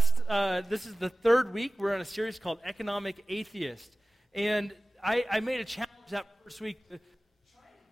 last, uh, this is the third week. We're on a series called Economic Atheist. And I, I made a challenge that first week to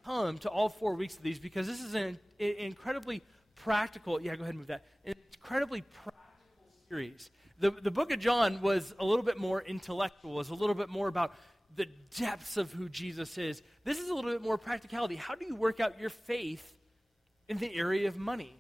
come to all four weeks of these because this is an, an incredibly practical, yeah, go ahead and move that, an incredibly practical series. The, the book of John was a little bit more intellectual, was a little bit more about the depths of who Jesus is. This is a little bit more practicality. How do you work out your faith in the area of money?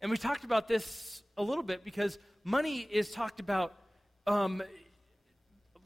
And we talked about this a little bit because money is talked about um,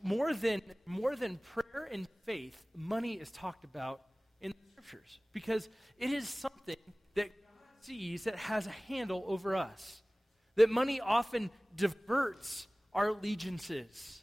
more, than, more than prayer and faith. Money is talked about in the scriptures because it is something that God sees that has a handle over us. That money often diverts our allegiances.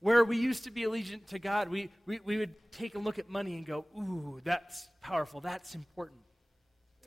Where we used to be allegiant to God, we, we, we would take a look at money and go, ooh, that's powerful, that's important.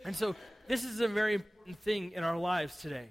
And so this is a very important thing in our lives today.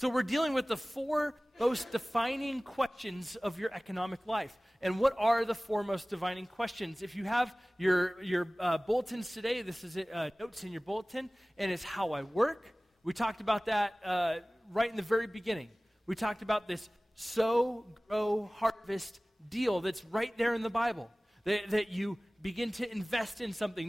So we're dealing with the four most defining questions of your economic life. And what are the four most defining questions? If you have your, your uh, bulletins today, this is uh, notes in your bulletin, and it's how I work. We talked about that uh, right in the very beginning. We talked about this sow, grow, harvest deal that's right there in the Bible. That, that you begin to invest in something.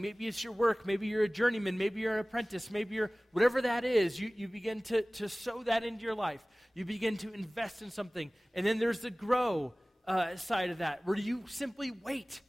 Maybe it's your work. Maybe you're a journeyman. Maybe you're an apprentice. Maybe you're whatever that is. You, you begin to, to sow that into your life. You begin to invest in something. And then there's the grow uh, side of that, where you simply wait.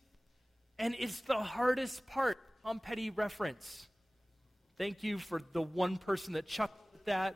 And it's the hardest part. Tom Petty reference. Thank you for the one person that chuckled at that.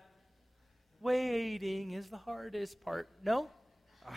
Waiting is the hardest part. No? Ah.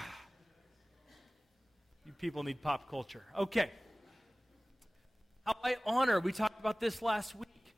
You people need pop culture. Okay. How I honor, we talked about this last week,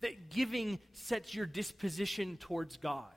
that giving sets your disposition towards God.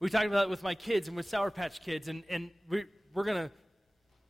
We talked about it with my kids and with Sour Patch Kids, and, and we, we're going to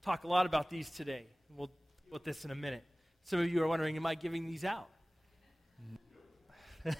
talk a lot about these today. We'll deal with this in a minute. Some of you are wondering, am I giving these out?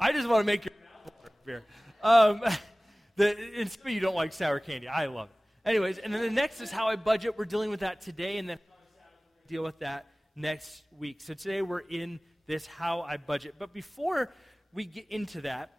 I just want to make your beer. Um, the, and some of you don't like sour candy. I love it. Anyways, and then the next is how I budget. We're dealing with that today, and then deal with that next week. So today we're in this how I budget. But before we get into that,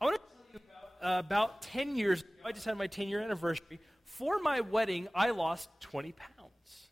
I want to tell you about, uh, about 10 years ago, I just had my 10 year anniversary. For my wedding, I lost 20 pounds.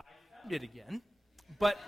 I found it again, but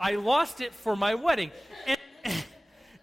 I lost it for my wedding. And,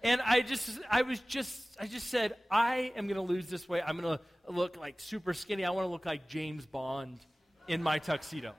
and I just, I was just, I just said, I am going to lose this weight. I'm going to look like super skinny. I want to look like James Bond in my tuxedo.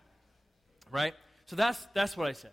Right? So that's, that's what I said.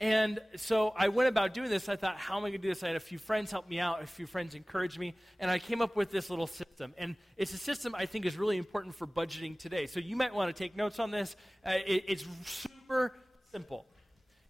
And so I went about doing this. I thought, how am I going to do this? I had a few friends help me out, a few friends encouraged me, and I came up with this little system. And it's a system I think is really important for budgeting today. So you might want to take notes on this. Uh, it, it's super simple.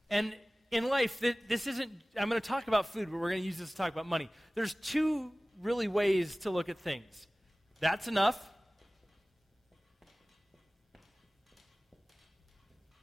And in life, this isn't, I'm going to talk about food, but we're going to use this to talk about money. There's two really ways to look at things that's enough.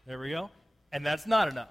There we go. And that's not enough.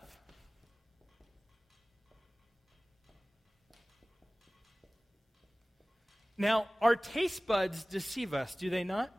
Now, our taste buds deceive us, do they not?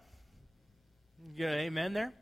You got an amen there?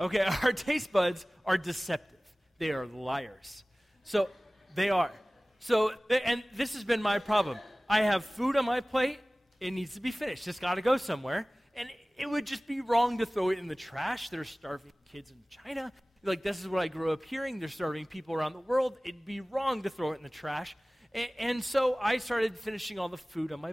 Okay, our taste buds are deceptive. They are liars. So, they are. So, and this has been my problem. I have food on my plate, it needs to be finished. It's got to go somewhere. And it would just be wrong to throw it in the trash. There's starving kids in China. Like, this is what I grew up hearing. There's starving people around the world. It'd be wrong to throw it in the trash. And, and so I started finishing all the food on my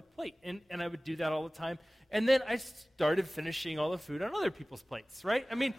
plate. And, and I would do that all the time. And then I started finishing all the food on other people's plates, right? I mean,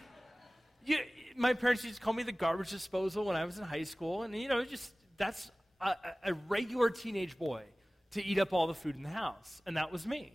you, my parents used to call me the garbage disposal when I was in high school. And, you know, just that's a, a regular teenage boy to eat up all the food in the house. And that was me.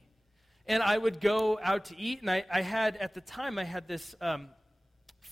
And I would go out to eat, and I, I had, at the time, I had this um,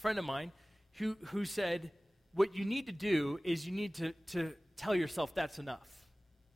friend of mine who, who said, What you need to do is you need to, to tell yourself that's enough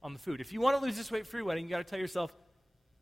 on the food. If you want to lose this weight for wedding, you got to tell yourself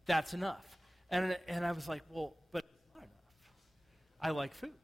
that's enough. And, and I was like, Well, but enough. I like food.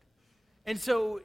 And so,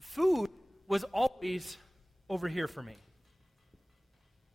food was always over here for me.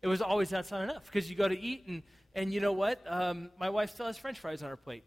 It was always that's not enough because you go to eat and, and you know what? Um, my wife still has french fries on her plate.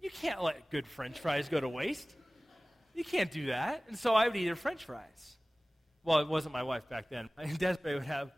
You can't let good french fries go to waste. You can't do that. And so I would eat her french fries. Well, it wasn't my wife back then. Desiree would have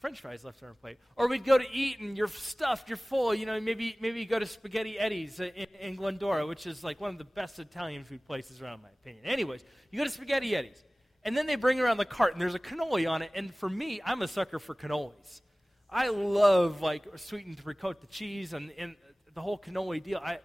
French fries left on her plate. Or we'd go to eat and you're stuffed, you're full. You know, maybe maybe you go to Spaghetti Eddie's in, in Glendora, which is like one of the best Italian food places around, my opinion. Anyways, you go to Spaghetti Eddie's, and then they bring around the cart and there's a cannoli on it. And for me, I'm a sucker for cannolis. I love like sweetened ricotta cheese and, and the whole cannoli deal. I,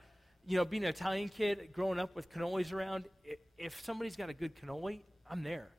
you know, being an Italian kid, growing up with cannolis around, if somebody's got a good cannoli, I'm there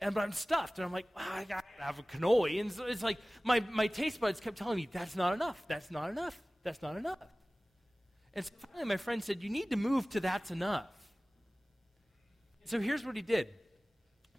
and but I'm stuffed, and I'm like, oh, I gotta have a cannoli, and so it's like my my taste buds kept telling me that's not enough, that's not enough, that's not enough. And so finally, my friend said, "You need to move to that's enough." So here's what he did.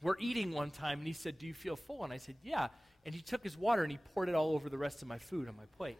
We're eating one time, and he said, "Do you feel full?" And I said, "Yeah." And he took his water and he poured it all over the rest of my food on my plate.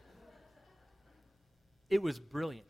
It was brilliant.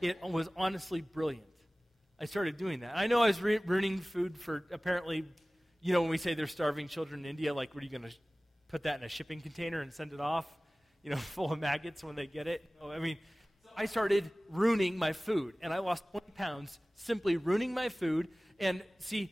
It was honestly brilliant. I started doing that. I know I was re- ruining food for apparently you know, when we say there's starving children in India, like, what are you going to put that in a shipping container and send it off, you know, full of maggots when they get it? I mean, I started ruining my food, and I lost 20 pounds simply ruining my food. And see,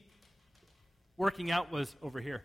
working out was over here.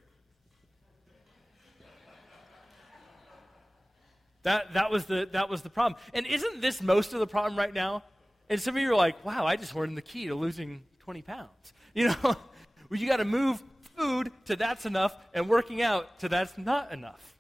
That, that, was the, that was the problem. And isn't this most of the problem right now? And some of you are like, wow, I just learned the key to losing 20 pounds. You know, well, you got to move food to that's enough and working out to that's not enough.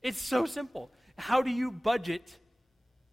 It's so simple. How do you budget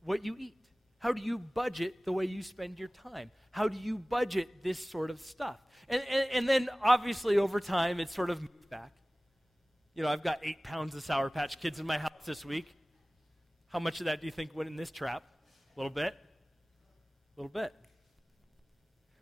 what you eat? How do you budget the way you spend your time? How do you budget this sort of stuff? And, and, and then obviously over time it's sort of moved back. You know, I've got eight pounds of Sour Patch Kids in my house this week. How much of that do you think went in this trap? A little bit? A little bit.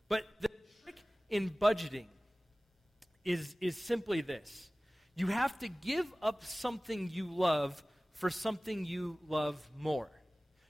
But the trick in budgeting is, is simply this you have to give up something you love for something you love more.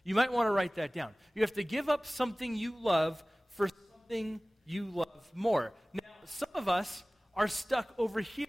You might want to write that down. You have to give up something you love for something you love more. Now, some of us are stuck over here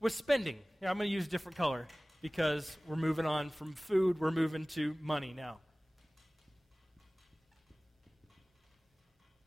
with spending. Here, I'm going to use a different color because we're moving on from food, we're moving to money now.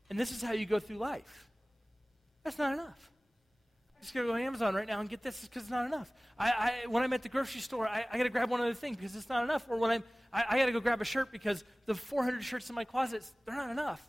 And this is how you go through life. That's not enough I just to go to Amazon right now and get this because it's not enough. I, I, when I'm at the grocery store, I, I got to grab one other thing because it's not enough. Or when I'm, I, I got to go grab a shirt because the 400 shirts in my closet, they're not enough.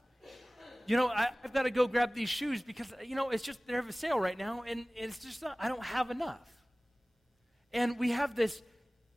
You know, I, have got to go grab these shoes because, you know, it's just, they're a sale right now and it's just not, I don't have enough. And we have this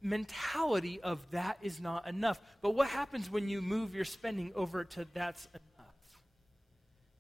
mentality of that is not enough. But what happens when you move your spending over to that's enough?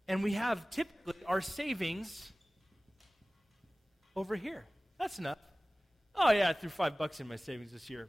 And we have typically our savings over here. That's enough. Oh, yeah, I threw five bucks in my savings this year.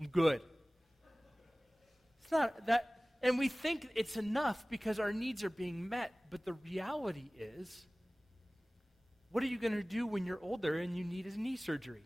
I'm good. It's not that. And we think it's enough because our needs are being met. But the reality is, what are you going to do when you're older and you need a knee surgery?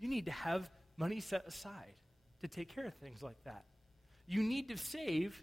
You need to have money set aside to take care of things like that. You need to save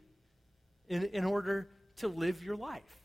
in, in order to live your life.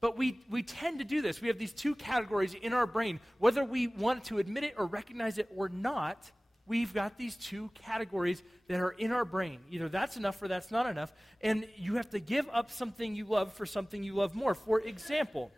But we, we tend to do this. We have these two categories in our brain. Whether we want to admit it or recognize it or not, we've got these two categories that are in our brain. Either that's enough or that's not enough. And you have to give up something you love for something you love more. For example,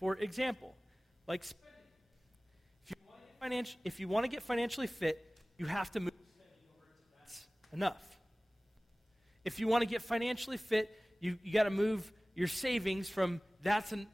for example, like. If you want to get, if you want to get financially fit, you have to move that's enough. If you want to get financially fit, you, you got to move your savings from that's, an,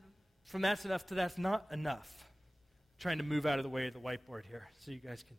from that's enough to that's not enough. I'm trying to move out of the way of the whiteboard here so you guys can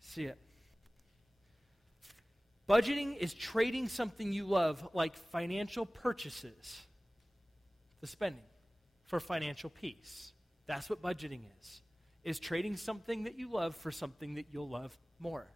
see it. Budgeting is trading something you love, like financial purchases, the spending, for financial peace. That's what budgeting is. Is trading something that you love for something that you'll love more.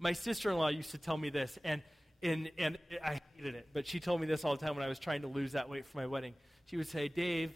My sister-in-law used to tell me this, and and, and I hated it, but she told me this all the time when I was trying to lose that weight for my wedding. She would say, Dave,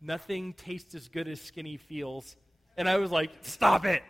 nothing tastes as good as skinny feels. And I was like, stop it.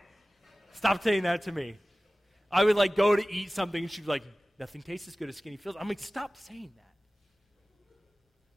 Stop saying that to me. I would like go to eat something, and she'd be like, nothing tastes as good as skinny feels. I'm like, stop saying that.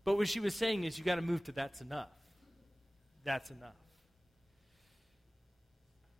But what she was saying is, you got to move to that's enough. That's enough.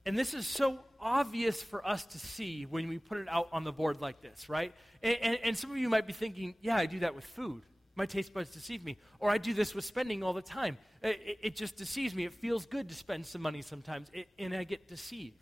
And this is so obvious for us to see when we put it out on the board like this, right? And, and, and, some of you might be thinking, yeah, I do that with food. My taste buds deceive me. Or I do this with spending all the time. It, it, it just deceives me. It feels good to spend some money sometimes, it, and I get deceived.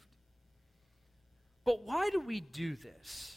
But why do we do this?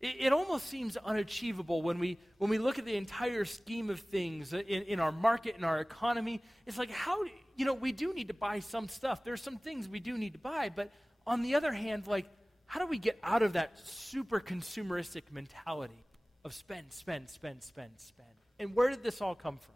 It, it, almost seems unachievable when we, when we look at the entire scheme of things in, in our market, in our economy. It's like, how, you know, we do need to buy some stuff. There's some things we do need to buy, but on the other hand, like, how do we get out of that super consumeristic mentality of spend, spend, spend, spend, spend? And where did this all come from?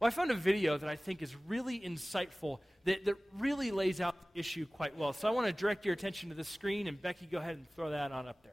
Well, I found a video that I think is really insightful, that, that really lays out the issue quite well. So I want to direct your attention to the screen, and Becky, go ahead and throw that on up there.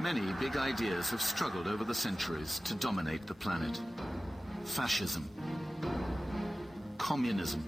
Many big ideas have struggled over the centuries to dominate the planet. Fascism, communism,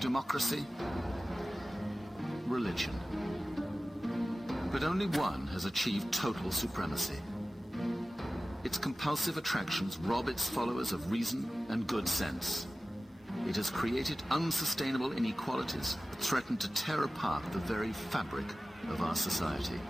democracy, religion. But only one has achieved total supremacy. Its compulsive attractions rob its followers of reason and good sense. It has created unsustainable inequalities that threaten to tear apart the very fabric of our society.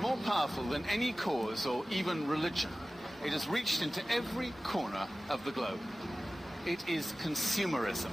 More powerful than any cause or even religion, it has reached into every corner of the globe. It is consumerism.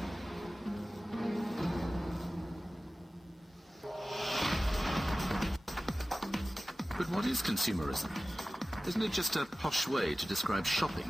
But what is consumerism? Isn't it just a posh way to describe shopping?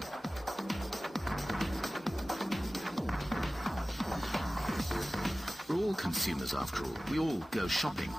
We're all consumers after all. We all go shopping.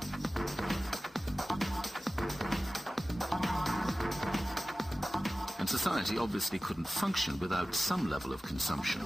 And society obviously couldn't function without some level of consumption.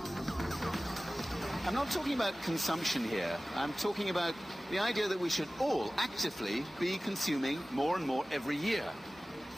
I'm not talking about consumption here. I'm talking about the idea that we should all actively be consuming more and more every year,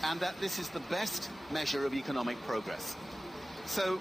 and that this is the best measure of economic progress. So,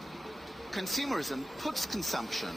consumerism puts consumption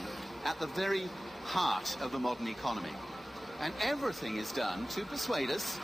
at the very heart of the modern economy. And everything is done to persuade us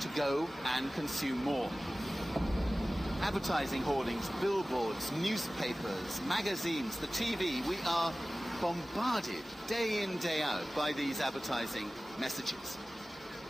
to go and consume more. Advertising hoardings, billboards, newspapers, magazines, the TV, we are bombarded day in, day out by these advertising messages.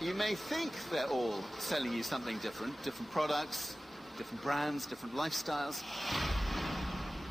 You may think they're all selling you something different, different products, different brands, different lifestyles.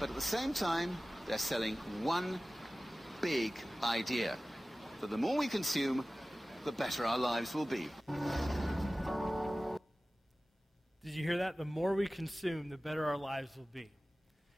But at the same time, they're selling one big idea that the more we consume, the better our lives will be. Did you hear that? The more we consume, the better our lives will be.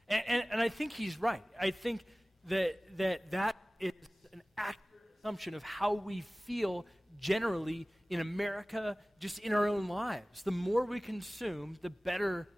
And, and, and I think he's right. I think that that, that is an accurate assumption of how we feel generally in America, just in our own lives. The more we consume, the better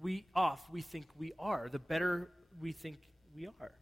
we off we think we are, the better we think we are.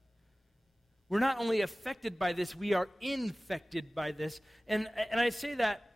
We're not only affected by this, we are infected by this. And, and I say that,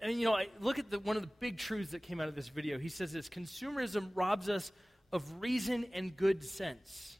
and you know, I look at the, one of the big truths that came out of this video. He says this consumerism robs us of reason and good sense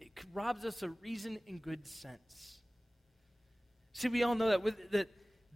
it robs us of reason and good sense. See, we all know that, with, that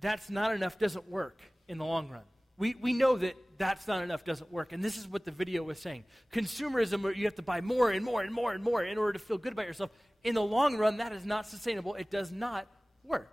that's not enough doesn't work in the long run. We, we know that that's not enough doesn't work. And this is what the video was saying. Consumerism, where you have to buy more and more and more and more in order to feel good about yourself, in the long run, that is not sustainable. It does not work.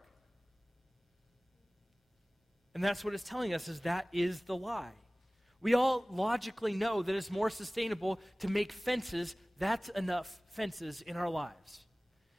And that's what it's telling us is that is the lie. We all logically know that it's more sustainable to make fences that's enough fences in our lives.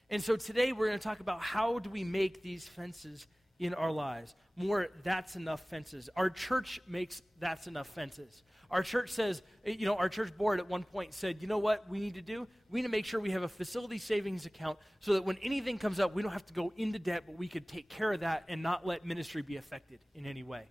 And so today we're going to talk about how do we make these fences in our lives. More, that's enough fences. Our church makes that's enough fences. Our church says, eh, you know, our church board at one point said, you know what we need to do? We need to make sure we have a facility savings account so that when anything comes up, we don't have to go into debt, but we could take care of that and not let ministry be affected in any way,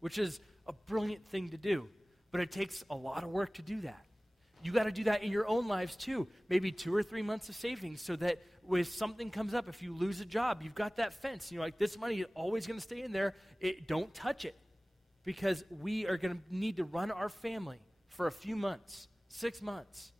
which is a brilliant thing to do. But it takes a lot of work to do that you got to do that in your own lives too. Maybe two or three months of savings so that if something comes up, if you lose a job, you've got that fence. You know, like this money is always going to stay in there. It, don't touch it because we are going to need to run our family for a few months, six months,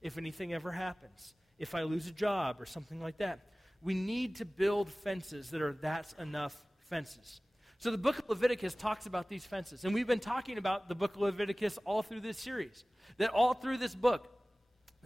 if anything ever happens. If I lose a job or something like that. We need to build fences that are that's enough fences. So the book of Leviticus talks about these fences. And we've been talking about the book of Leviticus all through this series. That all through this book,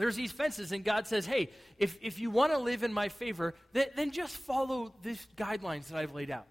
there's these fences, and God says, hey, if, if you want to live in my favor, then, then just follow these guidelines that I've laid out.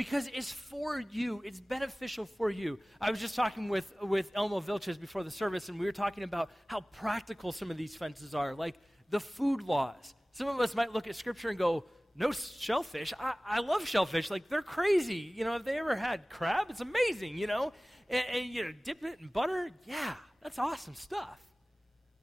because it's for you. It's beneficial for you. I was just talking with, with Elmo Vilches before the service, and we were talking about how practical some of these fences are, like the food laws. Some of us might look at Scripture and go, no shellfish. I, I love shellfish. Like, they're crazy. You know, if they ever had crab, it's amazing, you know? And, and, you know, dip it in butter, yeah, that's awesome stuff.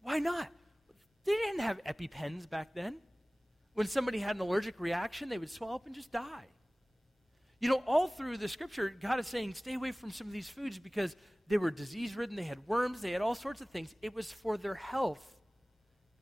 Why not? They didn't have EpiPens back then. When somebody had an allergic reaction, they would swell up and just die. You know, all through the scripture, God is saying, stay away from some of these foods because they were disease ridden, they had worms, they had all sorts of things. It was for their health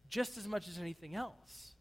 just as much as anything else.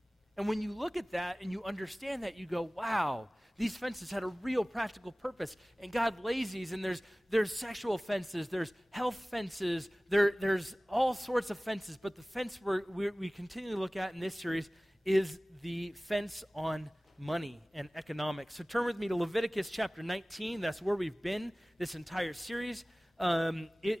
And when you look at that and you understand that, you go, wow, these fences had a real practical purpose. And God lays these, and there's, there's sexual fences, there's health fences, there, there's all sorts of fences. But the fence we we continue to look at in this series is the fence on money and economics. So turn with me to Leviticus chapter 19. That's where we've been this entire series. Um, it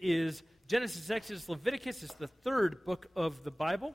is Genesis, Exodus, Leviticus. It's the third book of the Bible.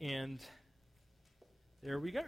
And there we go.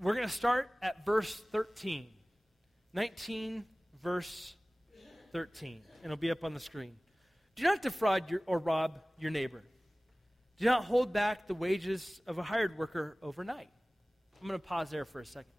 We're going to start at verse 13. 19, verse 13. And it'll be up on the screen. Do not defraud your, or rob your neighbor. Do not hold back the wages of a hired worker overnight. I'm going to pause there for a second.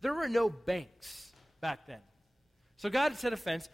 There were no banks back then. So God set a fence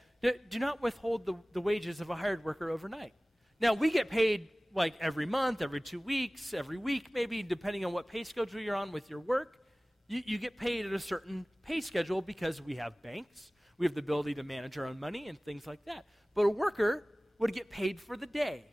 do not withhold the, the wages of a hired worker overnight. Now, we get paid like every month, every two weeks, every week, maybe, depending on what pay schedule you're on with your work. You, you get paid at a certain pay schedule because we have banks, we have the ability to manage our own money and things like that. But a worker would get paid for the day.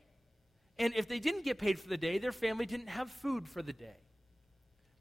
And if they didn't get paid for the day, their family didn't have food for the day.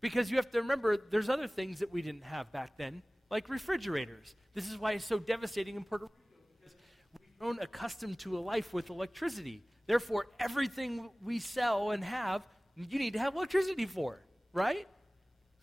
Because you have to remember, there's other things that we didn't have back then, like refrigerators. This is why it's so devastating in Puerto Rico, because we've grown accustomed to a life with electricity. Therefore, everything we sell and have, you need to have electricity for, right?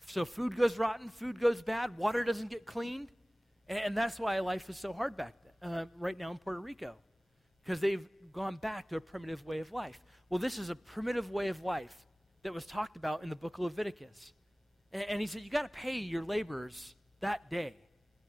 So food goes rotten, food goes bad, water doesn't get cleaned. And, that's why life is so hard back then, uh, right now in Puerto Rico, because they've gone back to a primitive way of life. Well, this is a primitive way of life that was talked about in the book of Leviticus. And, and he said, You got to pay your laborers that day.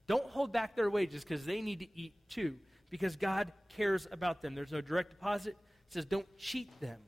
Don't hold back their wages because they need to eat too, because God cares about them. There's no direct deposit. It says, Don't cheat them.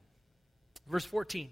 Verse 14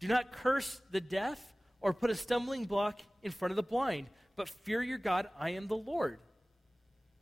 Do not curse the deaf or put a stumbling block in front of the blind, but fear your God. I am the Lord.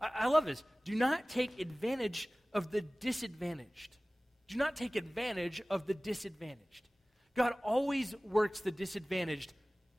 I, I love this. Do not take advantage of the disadvantaged. Do not take advantage of the disadvantaged. God always works the disadvantaged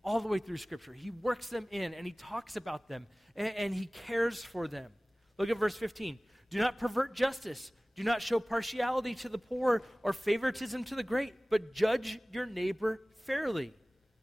all the way through Scripture. He works them in and He talks about them and, and, He cares for them. Look at verse 15. Do not pervert justice. Do not show partiality to the poor or favoritism to the great, but judge your neighbor fairly.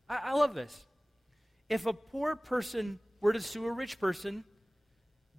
I, I love this. If a poor person were to sue a rich person,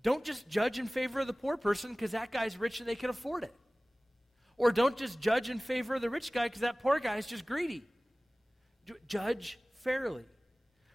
don't just judge in favor of the poor person because that guy's rich and they can afford it. Or don't just judge in favor of the rich guy because that poor guy is just greedy. Judge fairly.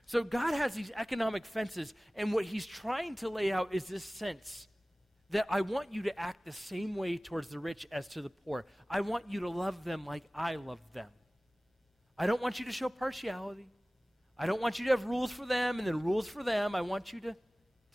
So God has these economic fences, and what he's trying to lay out is this sense that I want you to act the same way towards the rich as to the poor. I want you to love them like I love them. I don't want you to show partiality. I don't want you to have rules for them and then rules for them. I want you to,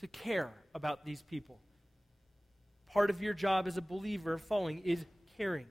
to care about these people. Part of your job as a believer following is caring.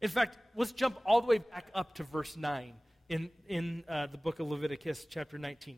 In fact, let's jump all the way back up to verse 9 in, in uh, the book of Leviticus, chapter 19.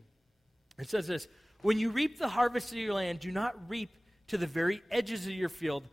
It says this When you reap the harvest of your land, do not reap to the very edges of your field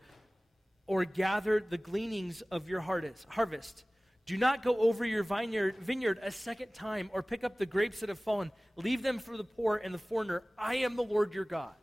or gather the gleanings of your harvest. Do not go over your vineyard, vineyard a second time or pick up the grapes that have fallen. Leave them for the poor and the foreigner. I am the Lord your God.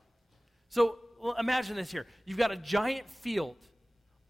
So well, imagine this here. You've got a giant field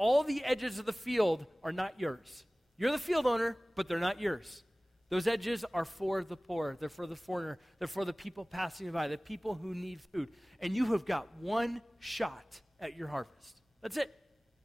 all the edges of the field are not yours. You're the field owner, but they're not yours. Those edges are for the poor, they're for the foreigner, they're for the people passing by, the people who need food. And you have got one shot at your harvest. That's it.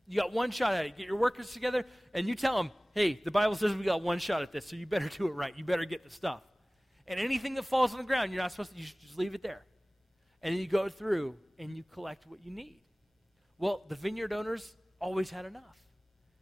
You got one shot at it. Get your workers together and you tell them, hey, the Bible says we got one shot at this, so you better do it right. You better get the stuff. And anything that falls on the ground, you're not supposed to, you just leave it there. And then you go through and you collect what you need. Well, the vineyard owners, always had enough.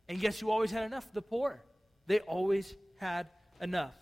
And guess who always had enough? The poor. They always had enough.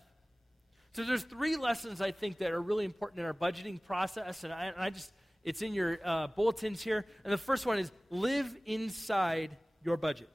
So there's three lessons I think that are really important in our budgeting process, and I, and I just, it's in your uh, bulletins here. And the first one is live inside your budget.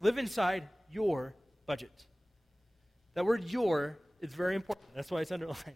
Live inside your budget. That word your is very important. That's why it's underlined.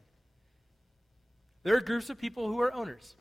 There are groups of people who are owners.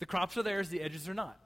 The crops are theirs, the edges are not.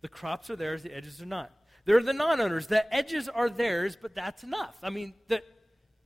The crops are theirs, the edges are not. There are the non owners. The edges are theirs, but that's enough. I mean, the,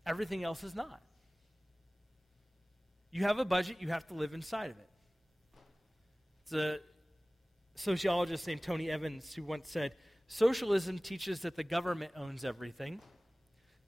everything else is not. You have a budget, you have to live inside of it. It's a sociologist named Tony Evans who once said Socialism teaches that the government owns everything,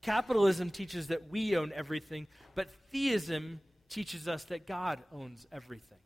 capitalism teaches that we own everything, but theism teaches us that God owns everything.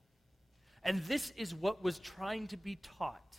And this is what was trying to be taught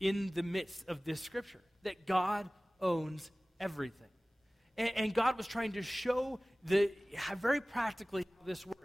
in the midst of this scripture that God owns everything. And, and God was trying to show the, very practically how this works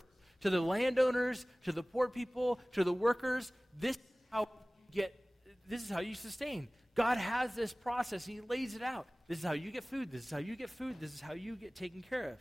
to the landowners, to the poor people, to the workers. This is how you get. This is how you sustain. God has this process. He lays it out. This is how you get food. This is how you get food. This is how you get taken care of.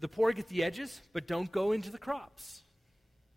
The poor get the edges, but don't go into the crops.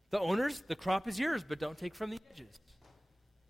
The owners, the crop is yours, but don't take from the edges.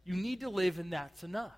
You need to live, and that's enough.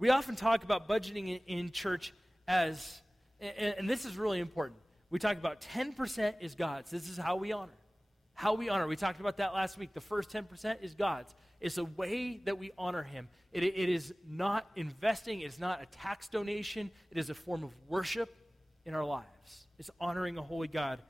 We often talk about budgeting in, church as, and, and this is really important. We talk about 10% is God's. This is how we honor. How we honor. We talked about that last week. The first 10% is God's. It's a way that we honor Him. It, it is not investing, it's not a tax donation, it is a form of worship in our lives. It's honoring a holy God.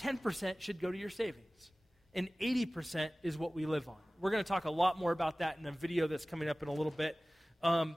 10% should go to your savings, and 80% is what we live on. We're going to talk a lot more about that in a video that's coming up in a little bit. Um,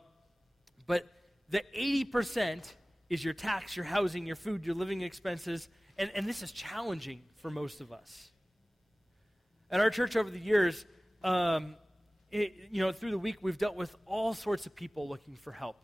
but the 80% is your tax, your housing, your food, your living expenses, and, and this is challenging for most of us. At our church over the years, um, it, you know, through the week, we've dealt with all sorts of people looking for help.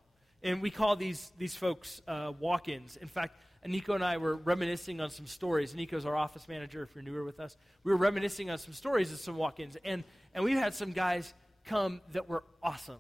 And we call these, these folks uh, walk ins. In fact, Nico and I were reminiscing on some stories. Nico's our office manager, if you're newer with us. We were reminiscing on some stories of some walk ins. And, and we've had some guys come that were awesome.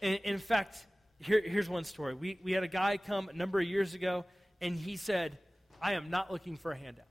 And, in fact, here, here's one story. We, we had a guy come a number of years ago, and he said, I am not looking for a handout,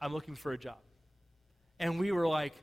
I'm looking for a job. And we were like,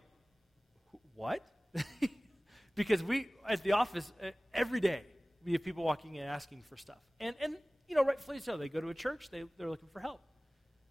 what? because we, at the office, every day, we have people walking in asking for stuff. And, and you know, rightfully so. They go to a church, they, they're looking for help.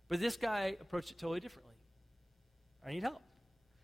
But this guy approached it totally differently. I need help.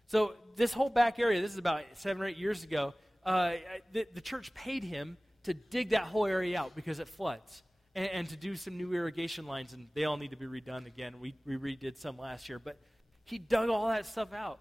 So, this whole back area, this is about seven or eight years ago, uh, the, the, church paid him to dig that whole area out because it floods and, and, to do some new irrigation lines, and they all need to be redone again. We, we redid some last year. But he dug all that stuff out.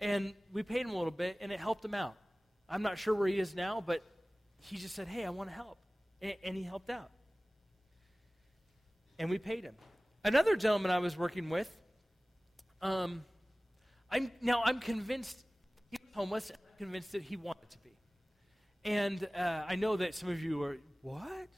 And we paid him a little bit, and it helped him out. I'm not sure where he is now, but he just said, Hey, I want to help. And, and he helped out. And we paid him. Another gentleman I was working with, um, I'm, now I'm convinced he was homeless, I'm convinced that he wanted. And uh, I know that some of you are, what?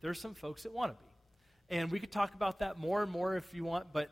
There's some folks that want to be. And we could talk about that more and more if you want, but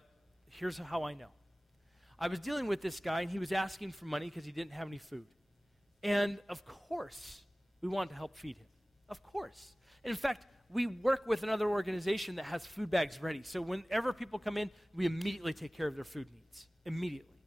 here's how I know. I was dealing with this guy, and he was asking for money because he didn't have any food. And of course, we wanted to help feed him. Of course. In fact, we work with another organization that has food bags ready. So whenever people come in, we immediately take care of their food needs. Immediately.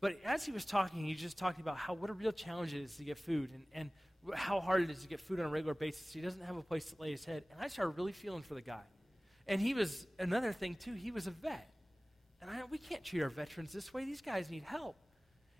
But as he was talking, he just talked about how what a real challenge it is to get food and, and how hard it is to get food on a regular basis. He doesn't have a place to lay his head. And I started really feeling for the guy. And he was, another thing too, he was a vet. And I, we can't treat our veterans this way. These guys need help.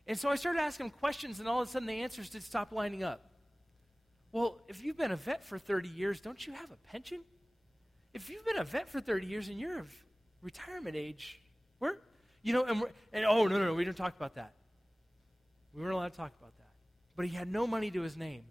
And so I started asking him questions, and all of a sudden the answers did stop lining up. Well, if you've been a vet for 30 years, don't you have a pension? If you've been a vet for 30 years and you're of retirement age, where, you know, and, and oh, no, no, no, we didn't talk about that. We weren't allowed to talk about that. But he had no money to his name.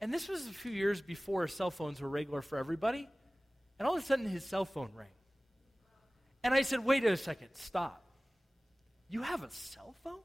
And this was a few years before cell phones were regular for everybody. And all of a sudden, his cell phone rang. And I said, wait a second, stop. You have a cell phone?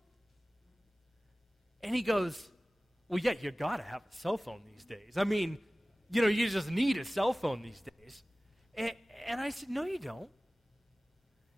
And he goes, well, yeah, you got to have a cell phone these days. I mean, you know, you just need a cell phone these days. And, and I said, no, you don't.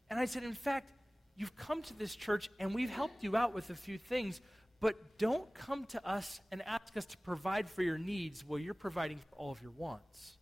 And I said, in fact, you've come to this church and we've helped you out with a few things, But don't come to us and ask us to provide for your needs while you're providing for all of your wants.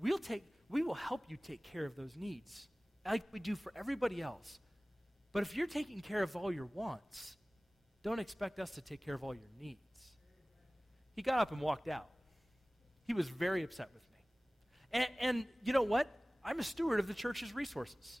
We'll take, we will help you take care of those needs, like we do for everybody else. But if you're taking care of all your wants, don't expect us to take care of all your needs. He got up and walked out. He was very upset with me. And, and you know what? I'm a steward of the church's resources.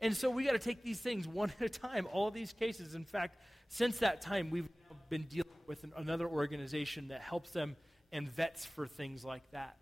And so we got to take these things one at a time, all these cases. In fact, since that time, we've been dealing with an, another organization that helps them and vets for things like that.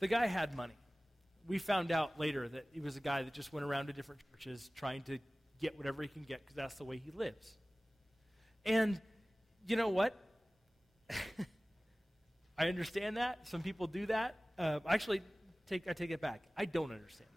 The guy had money. We found out later that he was a guy that just went around to different churches trying to get whatever he can get because that's the way he lives. And you know what? I understand that. Some people do that. Uh, actually, take, I take it back. I don't understand.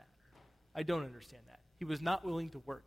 I don't understand that. He was not willing to work.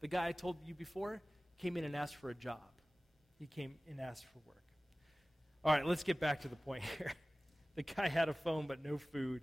The guy I told you before came in and asked for a job. He came and asked for work. All right, let's get back to the point here. The guy had a phone but no food.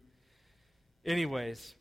Anyways,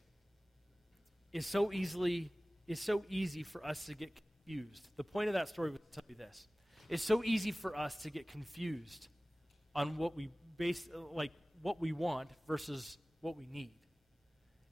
it's so easily it's so easy for us to get confused. The point of that story was to tell you this. It's so easy for us to get confused on what we base like what we want versus what we need.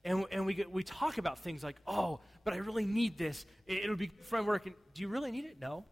And, and we, get, we talk about things like, oh, but I really need this. It, it'll be from work. And do you really need it? No.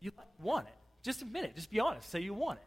You want it. Just admit it. Just be honest. Say you want it.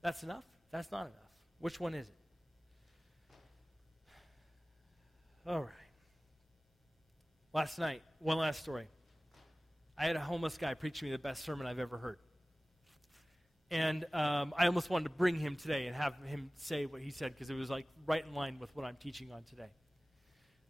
That's enough? That's not enough. Which one is it? All right. Last night, one last story. I had a homeless guy preach me the best sermon I've ever heard. And um, I almost wanted to bring him today and have him say what he said because it was like right in line with what I'm teaching on today.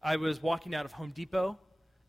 I was walking out of Home Depot,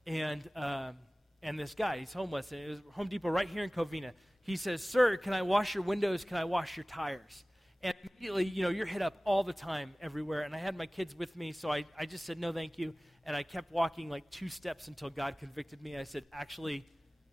and um, and this guy, he's homeless, and it was Home Depot right here in Covina. He says, "Sir, can I wash your windows? Can I wash your tires?" And immediately, you know, you're hit up all the time everywhere. And I had my kids with me, so I, I just said, no, thank you. And I kept walking like two steps until God convicted me. I said, actually,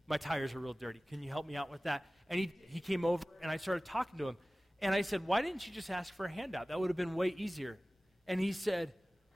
my tires are real dirty. Can you help me out with that? And he, he came over, and I started talking to him. And I said, why didn't you just ask for a handout? That would have been way easier. And he said,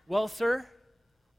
well, sir,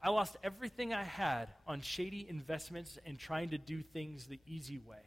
I lost everything I had on shady investments and trying to do things the easy way.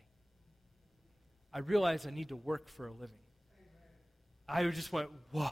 I realized I need to work for a living. I just went, whoa.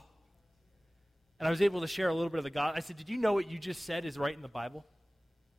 And I was able to share a little bit of the God. I said, Did you know what you just said is right in the Bible?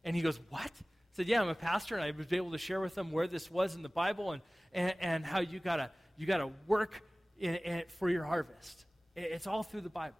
And he goes, What? I said, Yeah, I'm a pastor, and I was able to share with them where this was in the Bible and, and, and how you gotta you gotta work in, in, for your harvest. It's all through the Bible.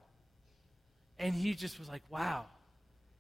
And he just was like, Wow.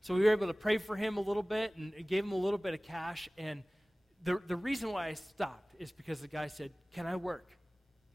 So we were able to pray for him a little bit and gave him a little bit of cash. And the, the reason why I stopped is because the guy said, Can I work?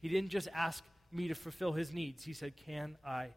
He didn't just ask me to fulfill his needs. He said, Can I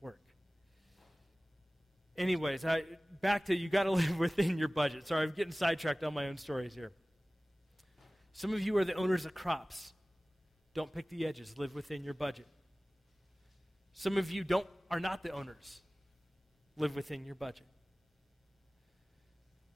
work? Anyways, I, back to you got to live within your budget. Sorry, I'm getting sidetracked on my own stories here. Some of you are the owners of crops. Don't pick the edges, live within your budget. Some of you don't, are not the owners. Live within your budget.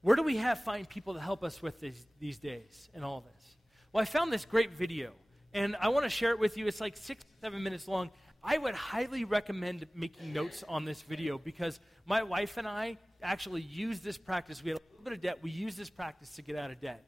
Where do we have find people to help us with these, these days and all this? Well, I found this great video and I want to share it with you. It's like six, seven minutes long. I would highly recommend making notes on this video because my wife and I actually use this practice. We had a little bit of debt. We use this practice to get out of debt.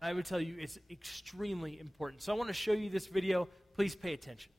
I would tell you it's extremely important. So I want to show you this video. Please pay attention.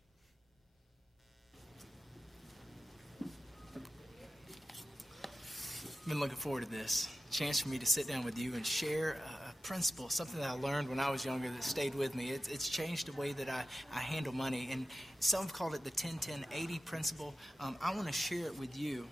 I've been looking forward to this chance for me to sit down with you and share a principle, something that I learned when I was younger that stayed with me. It's, it's changed the way that I, I handle money. And some have called it the 10 10 80 principle. Um, I want to share it with you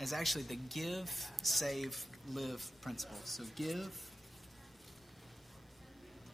as actually the give, save, live principle. So give,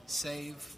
save,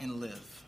and live.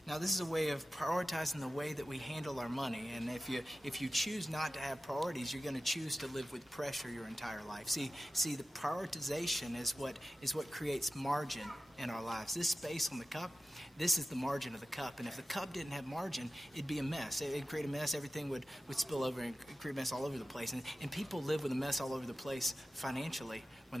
Now, this is a way of prioritizing the way that we handle our money. And if you if you choose not to have priorities, you're going to choose to live with pressure your entire life. See, see, the prioritization is what is what creates margin in our lives. This space on the cup, this is the margin of the cup. And if the cup didn't have margin, it'd be a mess. It'd create a mess. Everything would, would spill over and create a mess all over the place. And, and people live with a mess all over the place financially when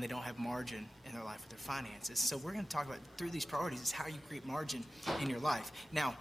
they don't have margin in their life with their finances. So we're going to talk about through these priorities is how you create margin in your life. Now,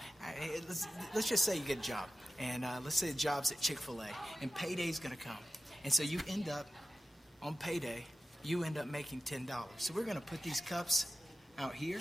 let's, let's just say you get a job, and uh, let's say the job's at Chick Fil A, and payday's going to come, and so you end up on payday, you end up making $10. So we're going to put these cups out here.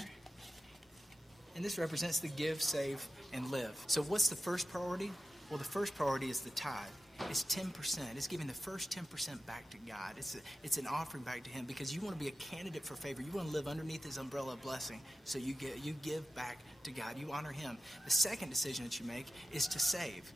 And this represents the give, save, and live. So what's the first priority? Well, the first priority is the tithe. It's 10%. It's giving the first 10% back to God. It's, a, it's an offering back to Him because you want to be a candidate for favor. You want to live underneath His umbrella of blessing. So you, get, you give back to God. You honor Him. The second decision that you make is to save.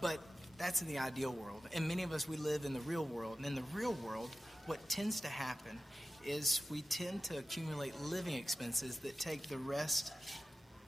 But that's in the ideal world. And many of us, we live in the real world. And in the real world, what tends to happen is we tend to accumulate living expenses that take the rest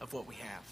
of what we have.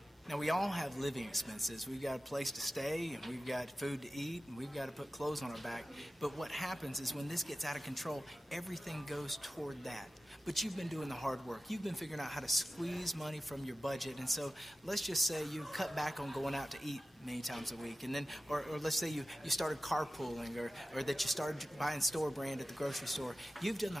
Now, we all have living expenses. We've got a place to stay, and we've got food to eat, and we've got to put clothes on our back. But what happens is when this gets out of control, everything goes toward that. But you've been doing the hard work. You've been figuring out how to squeeze money from your budget. And so let's just say you cut back on going out to eat many times a week. And then, or, or let's say you, you started carpooling or, or that you started buying store brand at the grocery store. You've done the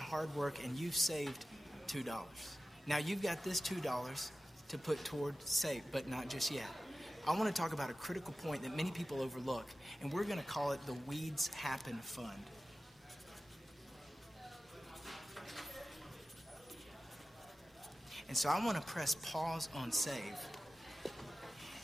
hard work and you've saved $2. Now you've got this $2 to put toward save, but not just yet. I want to talk about a critical point that many people overlook, and we're going to call it the Weeds Happen Fund. And so I want to press pause on save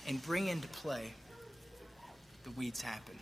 and bring into play the Weeds Happen.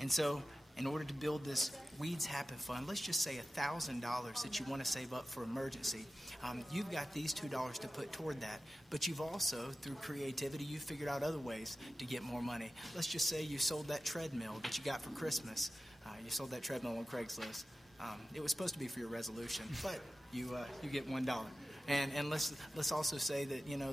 And so, in order to build this Weeds Happen Fund, let's just say $1,000 that you want to save up for emergency. Um, you've got these $2 to put toward that, but you've also, through creativity, you've figured out other ways to get more money. Let's just say you sold that treadmill that you got for Christmas. Uh, you sold that treadmill on Craigslist. Um, it was supposed to be for your resolution, but you, uh, you get $1. And, and let's let's also say that you know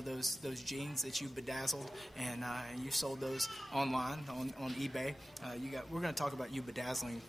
those those jeans that you bedazzled and, uh, you sold those online on, on eBay. Uh, you got we're going to talk about you bedazzling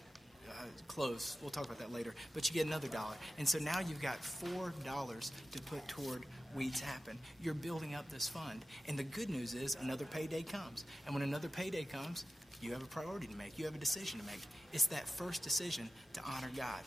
uh, clothes. We'll talk about that later. But you get another dollar. And so now you've got $4 to put toward Weeds Happen. You're building up this fund. And the good news is another payday comes. And when another payday comes, you have a priority to make. You have a decision to make. It's that first decision to honor God.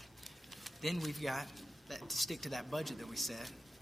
Then we've got that, to stick to that budget that we set.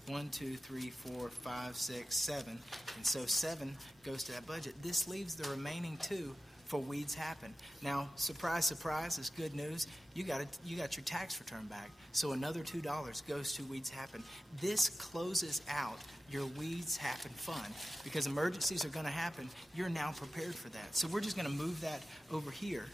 One, two, three, four, five, six, seven. And so seven goes to that budget. This leaves the remaining two for weeds happen. Now, surprise, surprise, it's good news. You got it, you got your tax return back. So another two dollars goes to weeds happen. This closes out your weeds happen fund because emergencies are going to happen. You're now prepared for that. So we're just going to move that over here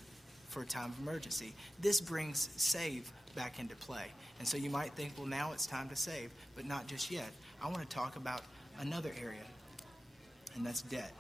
for a time of emergency. This brings save back into play. And so you might think, well, now it's time to save, but not just yet. I want to talk about another area, and that's debt.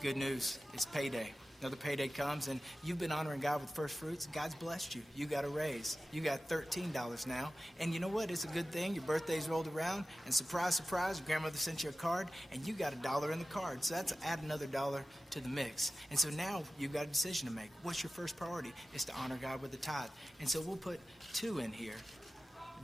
Good news. It's payday. Another payday comes, and you've been honoring God with first fruits. God's blessed you. You got a raise. You got $13 now. And you know what? It's a good thing. Your birthday's rolled around, and surprise, surprise, your grandmother sent you a card, and you got a dollar in the card. So that's add another dollar to the mix. And so now you've got a decision to make. What's your first priority? It's to honor God with a tithe. And so we'll put two in here.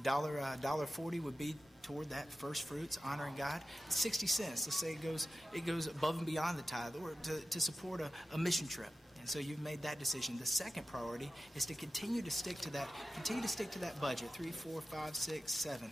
Dollar uh, dollar forty would be toward that first fruits, honoring God, 60 cents. Let's say it goes, it goes above and beyond the tithe or to, to support a, a mission trip. And so you've made that decision. The second priority is to continue to stick to that, continue to stick to that budget, three, four, five, six, seven.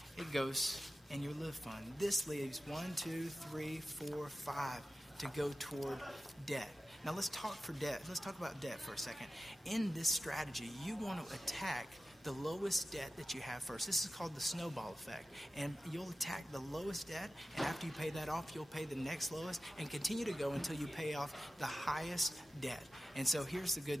It goes in your live fund. This leaves one, two, three, four, five to go toward debt. Now let's talk for debt. Let's talk about debt for a second. In this strategy, you want to attack the lowest debt that you have first. This is called the snowball effect. And you'll attack the lowest debt, and after you pay that off, you'll pay the next lowest and continue to go until you pay off the highest debt. And so here's the good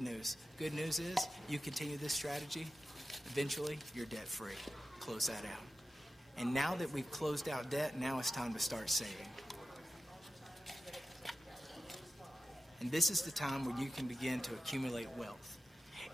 news good news is you continue this strategy, eventually you're debt free. Close that out. And now that we've closed out debt, now it's time to start saving. And this is the time where you can begin to accumulate wealth.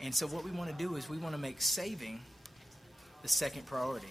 And so what we want to do is we want to make saving the second priority.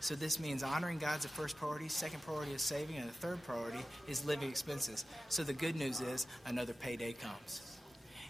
So this means honoring God's the first priority, second priority is saving, and the third priority is living expenses. So the good news is another payday comes.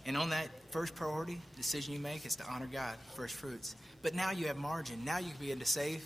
And on that first priority, decision you make is to honor God, first fruits. But now you have margin. Now you can begin to save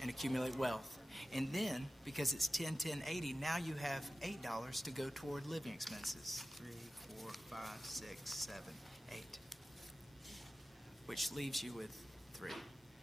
and accumulate wealth. And then, because it's 10, 10, 80, now you have $8 to go toward living expenses. Three, four, five, six, seven, which leaves you with three.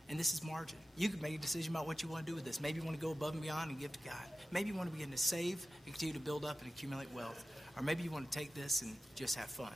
And this is margin. You can make a decision about what you want to do with this. Maybe you want to go above and beyond and give to God. Maybe you want to begin to save and continue to build up and accumulate wealth. or maybe you want to take this and just have fun.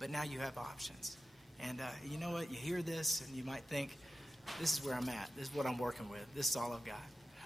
But now you have options. And uh, you know what? You hear this and you might think, this is where I'm at. This is what I'm working with. This is all I've got.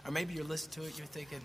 Or maybe you're listening to it, you're thinking,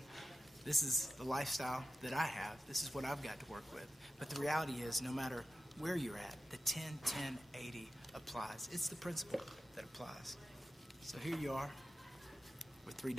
this is the lifestyle that I have. This is what I've got to work with. But the reality is, no matter where you're at, the 10 10 80 applies. It's the principle that applies. So here you are with $3.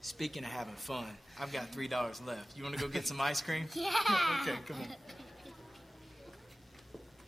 Speaking of having fun, I've got $3 left. You want to go get some ice cream? Yeah. okay, come on.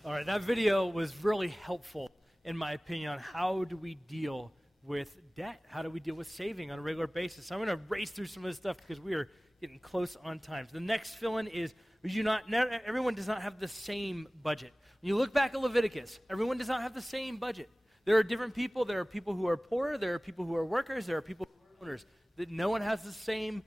All right, that video was really helpful, in my opinion, on how do we deal with debt? How do we deal with saving on a regular basis? So I'm going to race through some of this stuff because we are getting close on time. So the next fill-in is you not, everyone does not have the same budget. When you look back at Leviticus, everyone does not have the same budget. There are different people. There are people who are poor. There are people who are workers. There are people who are owners. That no one has the same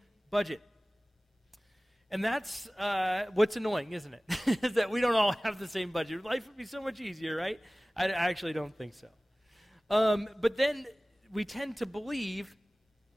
budget. And that's uh, what's annoying, isn't it? is that we don't all have the same budget. Life would be so much easier, right? I, I actually don't think so. Um, but then we tend to believe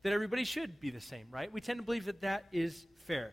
that everybody should be the same, right? We tend to believe that that is fair.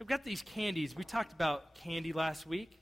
I've got these candies. We talked about candy last week,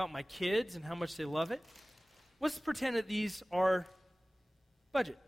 about my kids and how much they love it. Let's pretend that these are budget.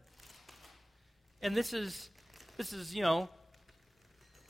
And this is, this is, you know,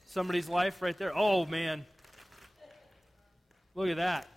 somebody's life right there. Oh, man. Look at that.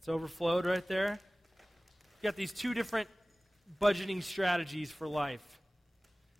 It's overflowed right there. You got these two different budgeting strategies for life.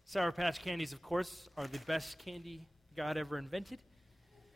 Sour Patch candies, of course, are the best candy God ever invented.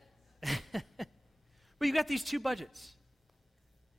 but you got these two budgets.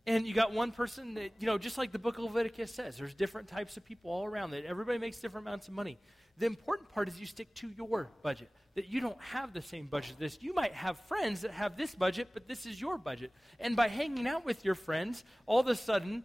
And you got one person that, you know, just like the book of Leviticus says, there's different types of people all around that everybody makes different amounts of money. The important part is you stick to your budget, that you don't have the same budget as this. You might have friends that have this budget, but this is your budget. And by hanging out with your friends, all of a sudden,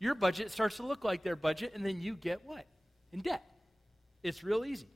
your budget starts to look like their budget, and then you get what? In debt. It's real easy.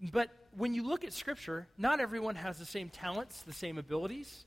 But when you look at Scripture, not everyone has the same talents, the same abilities,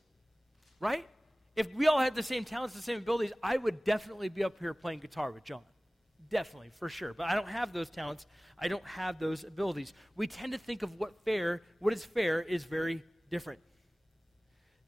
right? If we all had the same talents, the same abilities, I would definitely be up here playing guitar with John. Definitely, for sure. But I don't have those talents. I don't have those abilities. We tend to think of what fair, what is fair, is very different.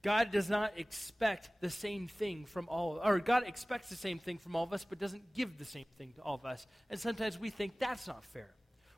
God does not expect the same thing from all, or God expects the same thing from all of us, but doesn't give the same thing to all of us. And sometimes we think that's not fair.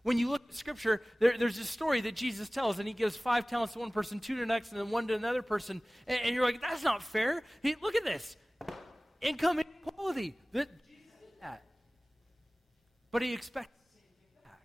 When you look at Scripture, there, there's this story that Jesus tells, and he gives five talents to one person, two to the next, and then one to another person. And, and you're like, that's not fair. He, look at this income inequality. That Jesus did that. But he expects the same thing back.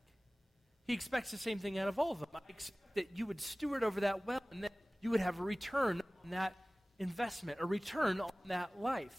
He expects the same thing out of all of them. I expect that you would steward over that well, and that you would have a return on that investment, a return on that life.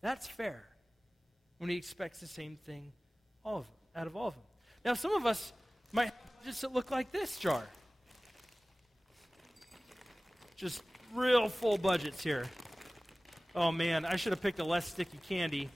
That's fair when he expects the same thing all of them, out of all of them. Now, some of us might just look like this jar. Just real full budgets here. Oh man, I should have picked a less sticky candy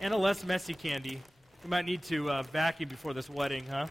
and a less messy candy. We might need to uh, vacuum before this wedding, huh?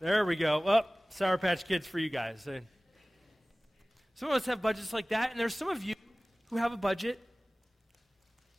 There we go. Well, Sour Patch Kids for you guys. Some of us have budgets like that, and there's some of you who have a budget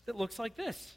that looks like this.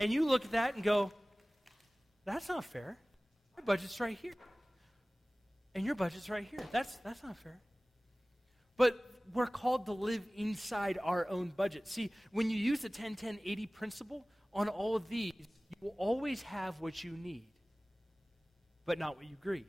And you look at that and go, that's not fair. My budget's right here. And your budget's right here. That's, that's not fair. But we're called to live inside our own budget. See, when you use the 10 10 80 principle on all of these, you will always have what you need but not what you greed.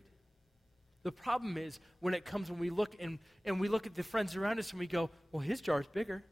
The problem is when it comes when we look and, and we look at the friends around us and we go, well, his jar is bigger.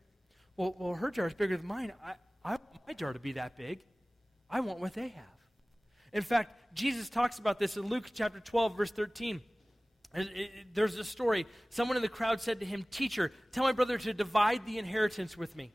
Well, well her jar is bigger than mine. I, I want my jar to be that big. I want what they have. In fact, Jesus talks about this in Luke chapter 12, verse 13. It, it, there's a story. Someone in the crowd said to him, Teacher, tell my brother to divide the inheritance with me.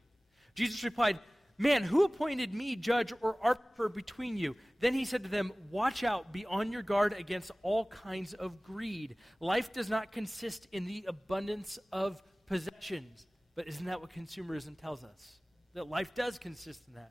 Jesus replied, Man, who appointed me judge or arbiter between you? Then he said to them, Watch out, be on your guard against all kinds of greed. Life does not consist in the abundance of possessions. But isn't that what consumerism tells us? That life does consist in that.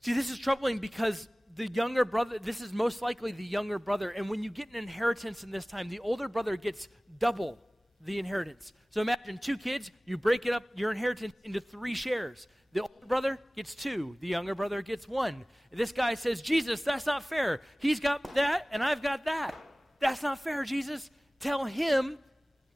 See, this is troubling because the younger brother, this is most likely the younger brother. And when you get an inheritance in this time, the older brother gets double the inheritance. So imagine two kids, you break it up, your inheritance into three shares. The older brother gets two, the younger brother gets one. This guy says, Jesus, that's not fair. He's got that, and I've got that. That's not fair, Jesus. Tell him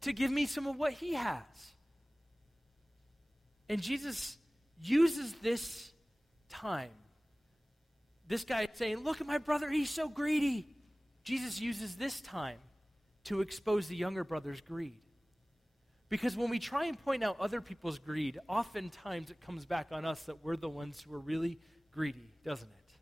to give me some of what he has. And Jesus uses this time. This guy saying, Look at my brother, he's so greedy. Jesus uses this time to expose the younger brother's greed. Because when we try and point out other people's greed, oftentimes it comes back on us that we're the ones who are really greedy, doesn't it?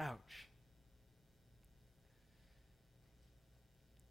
Ouch.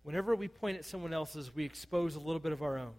Whenever we point at someone else's, we expose a little bit of our own.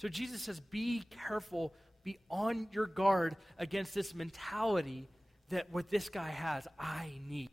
So Jesus says, be careful, be on your guard against this mentality that what this guy has, I need.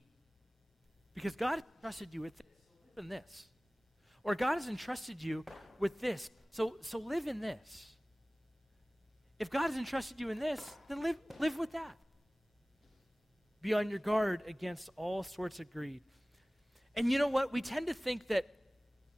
Because God trusted you with this, live in this. Or God has entrusted you with this, so, so live in this. If God has entrusted you in this, then live, live with that. Be on your guard against all sorts of greed. And you know what? We tend to think that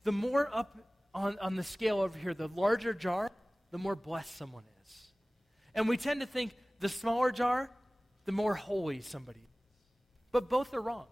the more up on, on the scale over here, the larger jar, the more blessed someone is. And we tend to think the smaller jar, the more holy somebody is. But both are wrong.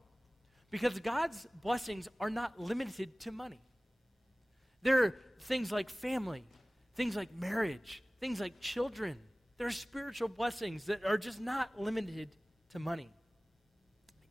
Because God's blessings are not limited to money. There are things like family, things like marriage, things like children. There are spiritual blessings that are just not limited to money.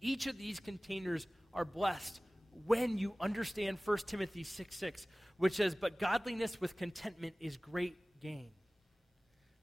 Each of these containers are blessed when you understand 1 Timothy 6 6, which says, But godliness with contentment is great gain.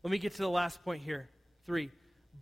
Let me get to the last point here. Three,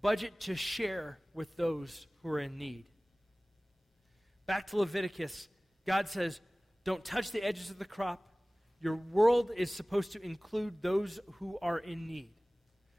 budget to share with those who are in need. Back to Leviticus, God says, Don't touch the edges of the crop. Your world is supposed to include those who are in need.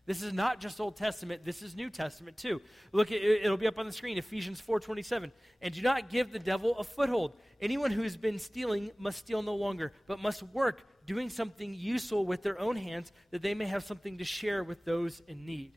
This is not just Old Testament, this is New Testament too. Look, it'll be up on the screen, Ephesians 4:27. And do not give the devil a foothold. Anyone who has been stealing must steal no longer, but must work doing something useful with their own hands that they may have something to share with those in need.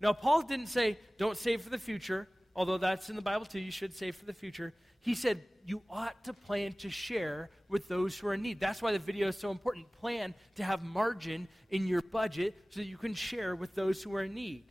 Now, Paul didn't say don't save for the future, although that's in the Bible too, you should save for the future. He said you ought to plan to share with those who are in need. That's why the video is so important. Plan to have margin in your budget so that you can share with those who are in need.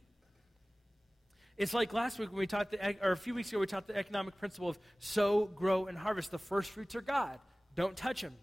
It's like last week when we talked, the, or a few weeks ago, we taught the economic principle of sow, grow, and harvest. The first fruits are God. Don't touch them.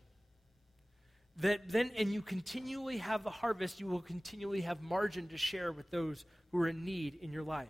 That then, and you continually have the harvest, you will continually have margin to share with those who are in need in your life.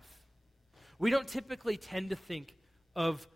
We don't typically tend to think of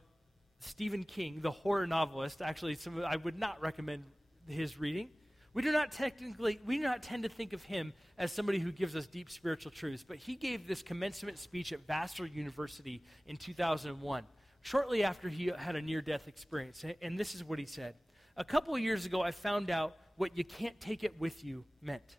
Stephen King, the horror novelist, actually, some, I would not recommend his reading. We do not technically, we do not tend to think of him as somebody who gives us deep spiritual truths, but he gave this commencement speech at Vassar University in 2001, shortly after he had a near death experience. And this is what he said A couple of years ago, I found out what you can't take it with you meant.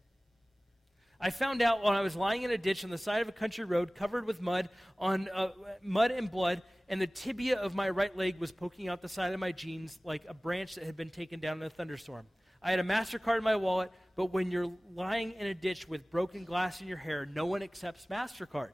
I found out when I was lying in a ditch on the side of a country road covered with mud, on uh, mud and blood, and the tibia of my right leg was poking out the side of my jeans like a branch that had been taken down in a thunderstorm. I had a MasterCard in my wallet, but when you're lying in a ditch with broken glass in your hair, no one accepts MasterCard.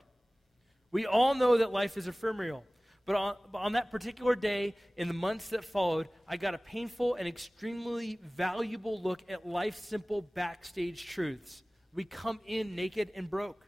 We all know that life is ephemeral. But on, on, that particular day, in the months that followed, I got a painful and extremely valuable look at life's simple backstage truths. We come in naked and broke.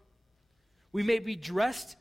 We may be dressed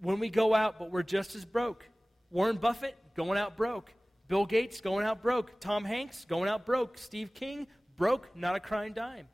when we go out, but we're just as broke. Warren Buffett going out broke. Bill Gates going out broke. Tom Hanks going out broke. Steve King broke, not a crying dime.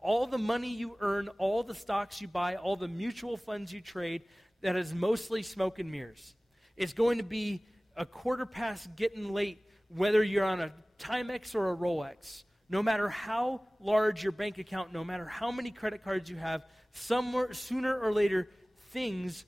All the money you earn, all the stocks you buy, all the mutual funds you trade, that is mostly smoke and mirrors. It's going to be a quarter past getting late, whether you're on a Timex or a Rolex. No matter how large your bank account, no matter how many credit cards you have, somewhere sooner or later, things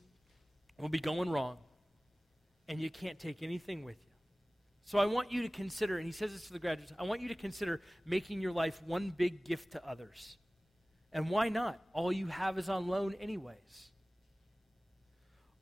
will be going wrong, and you can't take anything with you. So I want you to consider, and he says this to the graduates I want you to consider making your life one big gift to others. And why not? All you have is on loan, anyways.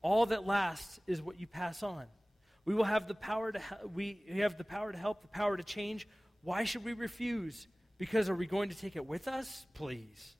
All that lasts is what you pass on. We will have the power to we have the power to help, the power to change. Why should we refuse? Because are we going to take it with us? Please.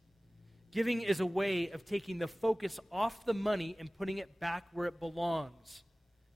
Giving is a way of taking the focus off the money and putting it back where it belongs.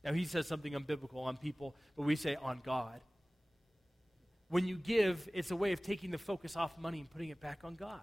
Now, he says something unbiblical on people, but we say on God. When you give, it's a way of taking the focus off money and putting it back on God.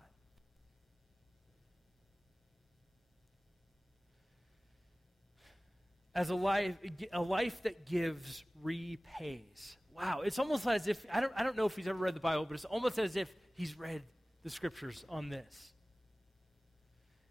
as a life, a life that gives repays. Wow, it's almost as if, I don't, I don't know if he's ever read the Bible, but it's almost as if he's read the scriptures on this.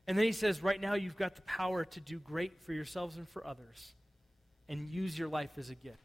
And then he says, right now you've got the power to do great for yourselves and for others and use your life as a gift.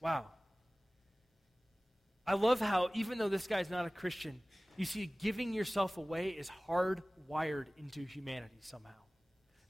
Wow. I love how, even though this guy's not a Christian, you see, giving yourself away is hardwired into humanity somehow.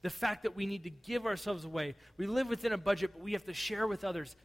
The fact that we need to give ourselves away, we live within a budget, but we have to share with others,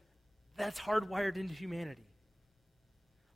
that's hardwired into humanity.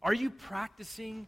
Are you practicing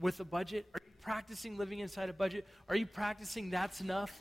with a budget? Are you practicing living inside a budget? Are you practicing that's enough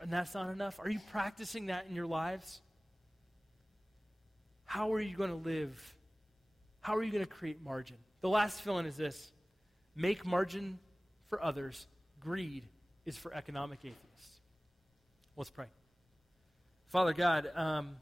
and that's not enough? Are you practicing that in your lives? How are you going to live? How are you going to create margin? The last fill in is this make margin for others, greed is for economic atheists. Let's pray. Father God, um,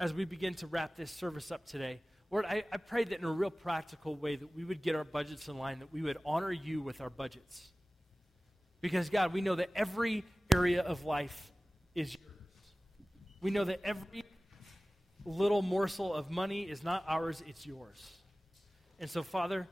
as we begin to wrap this service up today, Lord, I, I pray that in a real practical way that we would get our budgets in line, that we would honor you with our budgets. Because, God, we know that every area of life is yours. We know that every little morsel of money is not ours, it's yours. And so, Father,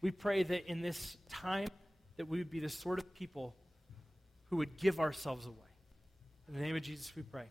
we pray that in this time that we would be the sort of people who would give ourselves away. In the name of Jesus, we pray.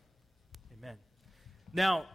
Amen. Now,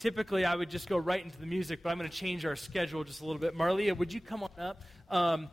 typically I would just go right into the music, but I'm going to change our schedule just a little bit. Marlia, would you come on up? Um,